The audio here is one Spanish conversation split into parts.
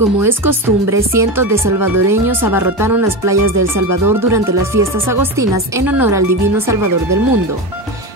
Como es costumbre, cientos de salvadoreños abarrotaron las playas de El Salvador durante las fiestas agostinas en honor al divino Salvador del mundo.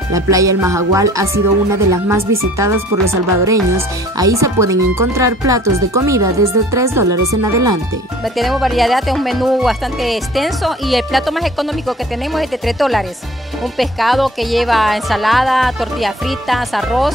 La playa El Majagual ha sido una de las más visitadas por los salvadoreños. Ahí se pueden encontrar platos de comida desde 3 dólares en adelante. Tenemos variedad, es un menú bastante extenso y el plato más económico que tenemos es de 3 dólares. Un pescado que lleva ensalada, tortillas fritas, arroz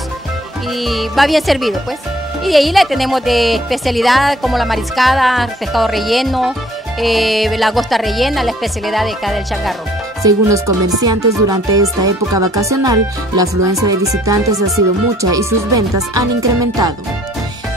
y va bien servido pues. Y de ahí le tenemos de especialidad como la mariscada, pescado relleno, eh, la gosta rellena, la especialidad de acá del chacarro. Según los comerciantes, durante esta época vacacional, la afluencia de visitantes ha sido mucha y sus ventas han incrementado.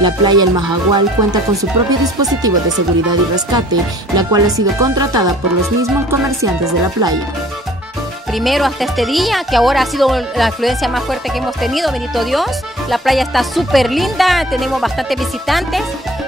La playa El Majagual cuenta con su propio dispositivo de seguridad y rescate, la cual ha sido contratada por los mismos comerciantes de la playa primero hasta este día, que ahora ha sido la afluencia más fuerte que hemos tenido, bendito Dios. La playa está súper linda, tenemos bastantes visitantes.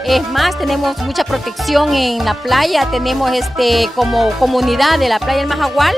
Es más, tenemos mucha protección en la playa, tenemos este, como comunidad de la playa del Majagual,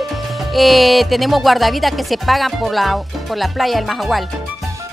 eh, tenemos guardavidas que se pagan por la, por la playa del Majagual.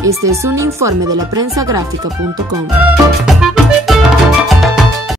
Este es un informe de la prensa gráfica.com.